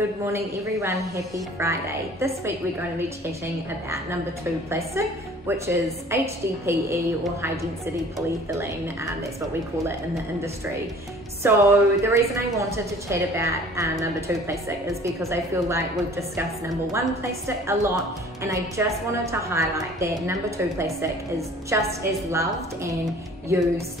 Good morning everyone, happy Friday. This week we're going to be chatting about number two plastic, which is HDPE or high density polyethylene, um, that's what we call it in the industry. So the reason I wanted to chat about uh, number two plastic is because I feel like we've discussed number one plastic a lot and I just wanted to highlight that number two plastic is just as loved and used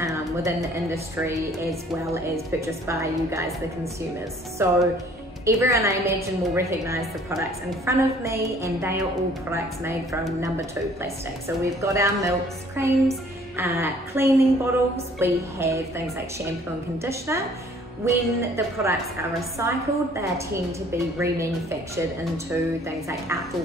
um, within the industry as well as purchased by you guys, the consumers. So Everyone I imagine will recognise the products in front of me and they are all products made from number two plastic. So we've got our milks, creams, uh, cleaning bottles, we have things like shampoo and conditioner. When the products are recycled, they tend to be remanufactured into things like outdoor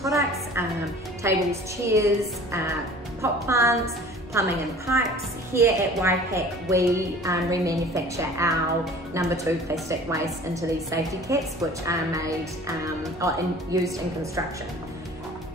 products, um, tables, chairs, uh, pot plants, plumbing and pipes. Here at Waipak, we um, remanufacture our number two plastic waste into these safety caps, which are made um, or in, used in construction.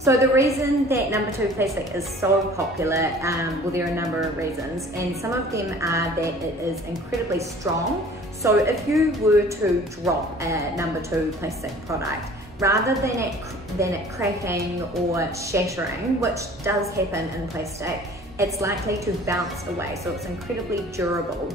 So the reason that number two plastic is so popular, um, well there are a number of reasons and some of them are that it is incredibly strong. So if you were to drop a number two plastic product, rather than it, than it cracking or shattering, which does happen in plastic, it's likely to bounce away, so it's incredibly durable.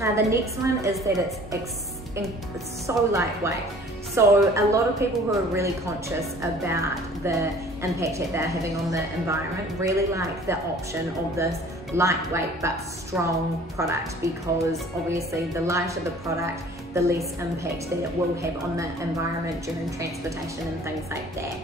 Uh, the next one is that it's, it's, it's so lightweight. So a lot of people who are really conscious about the impact that they're having on the environment really like the option of this lightweight but strong product because obviously the lighter the product, the less impact that it will have on the environment during transportation and things like that.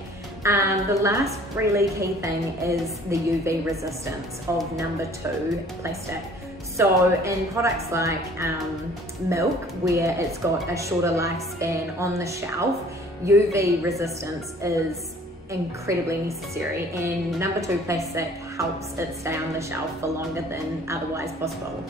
Um, the last really key thing is the UV resistance of number two plastic. So in products like um, milk, where it's got a shorter lifespan on the shelf, UV resistance is incredibly necessary and number two plastic helps it stay on the shelf for longer than otherwise possible.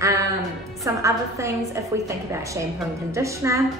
Um, some other things, if we think about shampoo and conditioner,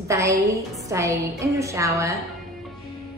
they stay in your shower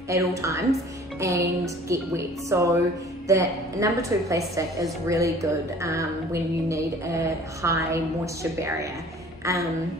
at all times and get wet. So the number two plastic is really good um, when you need a high moisture barrier. Um,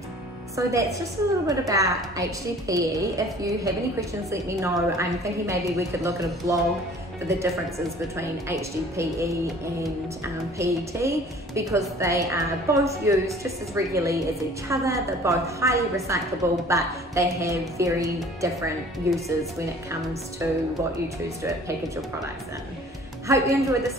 so that's just a little bit about HDPE. If you have any questions, let me know. I'm thinking maybe we could look at a blog for the differences between HDPE and um, PET because they are both used just as regularly as each other. They're both highly recyclable, but they have very different uses when it comes to what you choose to package your products in. Hope you enjoyed this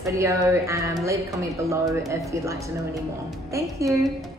video. Um, leave a comment below if you'd like to know any more. Thank you.